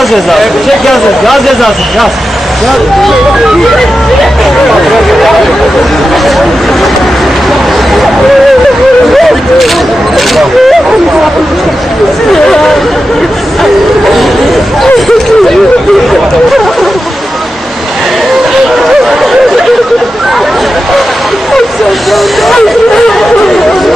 Yaz cezası. Çek yaz cezası. Yaz cezası. Yaz. Yaz.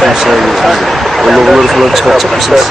fashion, olumlu bir kılıç kaçırmışız.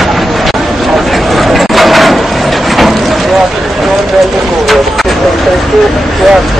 yaptım.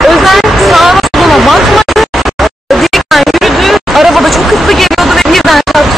Özel sağa sola bakmadı. Direkten yürüdü. Arabada çok hızlı geliyordu ve birden kalktı.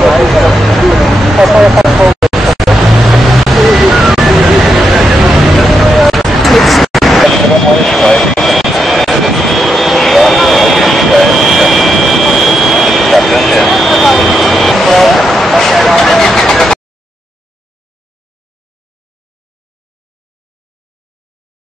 Thank you. papai acabou.